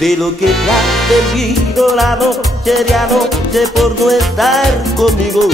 De lo que te has perdido la noche de anoche por no estar conmigo.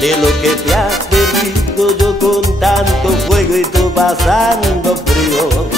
De lo que te has perdido yo con tanto fuego y tú pasando frío.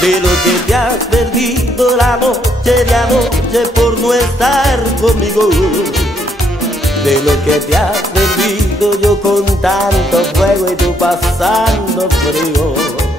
De lo que te has perdido la noche de anoche por no estar conmigo. De lo que te has perdido yo con tanto fuego y tú pasando frío.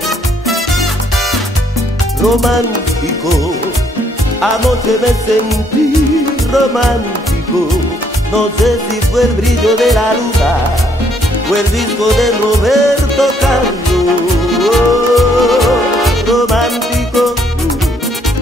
Romántico, anoche me sentí romántico. No sé si fue el brillo de la luna o el disco de Roberto Carlos. romántico,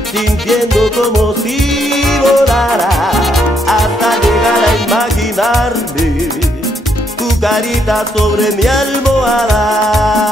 sintiendo como si volara hasta llegar a imaginarme tu carita sobre mi almohada.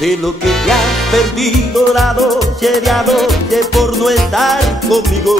De lo que te has perdido la noche de anoche por no estar conmigo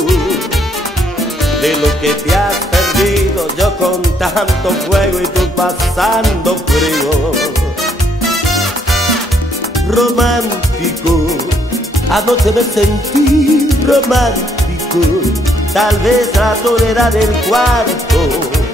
de lo que te has perdido yo con tanto fuego y tú pasando frío. Romántico, anoche me sentí romántico, tal vez la soledad del cuarto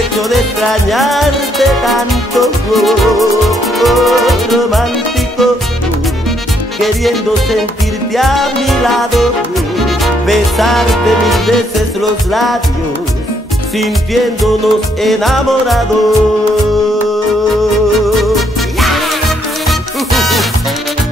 hecho de extrañarte tanto. Oh, oh, romántico, queriendo sentirte a mi lado besarte mil veces los labios, sintiéndonos enamorados.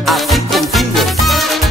Así contigo,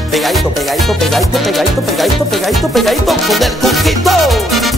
pegadito, pegadito, pegadito, pegadito, pegadito, pegadito, pegadito, con el cuquito.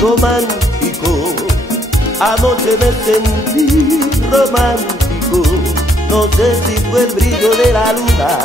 Romántico. Anoche me sentí romántico. No sé si fue el brillo de la luna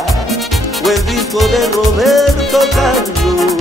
o el disco de Roberto Carlos.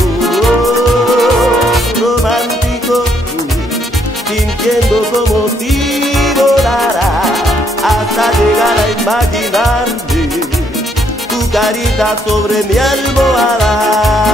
Romántico, sintiendo como si volara hasta llegar a imaginarme tu carita sobre mi almohada.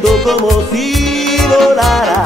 Como si volara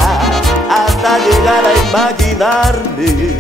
hasta llegar a imaginarme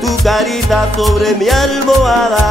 tu carita sobre mi almohada.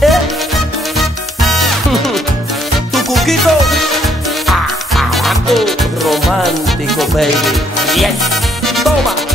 ¿Eh? tu cuquito, abajo, romántico, baby. Yes, toma.